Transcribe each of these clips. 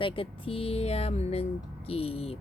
ใส่กระเทียมหนึ่งกีบ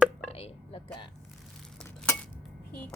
ลงไปแล้วก็พริก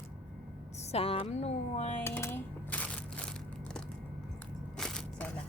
สามหน่วยใส่ละ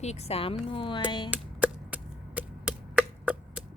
พริกสามหน่วย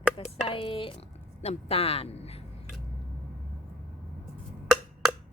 แล้วก็ใส่น้ำตาล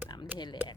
ตำให้แหลก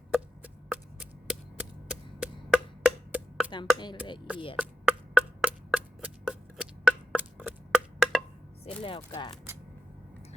ตำให้ละเอียด จแล้วกะ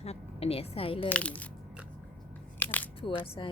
ฮักอันเนี้ยใส่เลยนี่ฮักถั่วใส่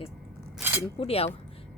ยังกินผู้เดียว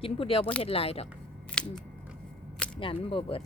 กินผู้เดียวบ่เฮ็ดลายดอกอยันบ่เบิด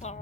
พอ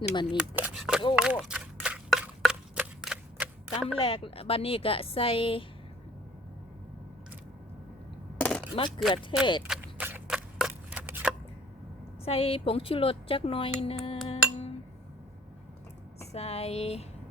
นี่มันอีกอะโอ้โอ้ตำแรกบันนี้ก็ใส่มะเขือเทศ ใส่ผงชูรสจักหน่อยหนึงใส่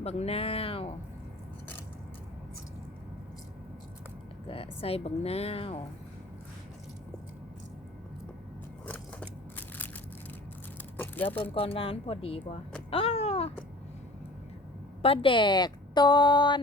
บังนาวแล้วก็ใส่บังนาว ดี๋ยวเบิ่งก่อนวามันพอดีบ่อ้าปลาแดกตอน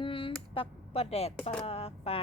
ปลาปลาแดกปลาปลา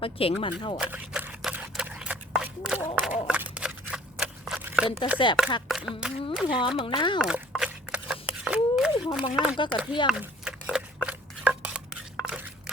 ปลาเข็งมันเท่าเป็นตะแสบคักอหอมบังนาวอุ้ยหอมบังนาวก็กระเทียม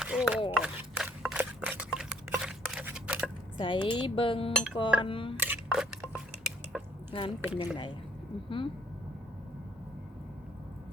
โอ้ใส่เบิงก่อนงานเป็นยังไง อือหือ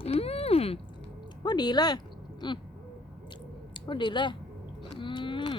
อืมพอดีเลย อืมพอดีเลย อืม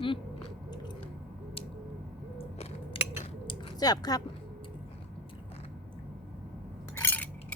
อืมแซ่บครับ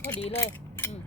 พอดีเลย อืม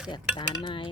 แซ่บตานาย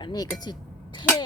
อันนี้ก็สิเท่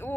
โอ้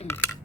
อืม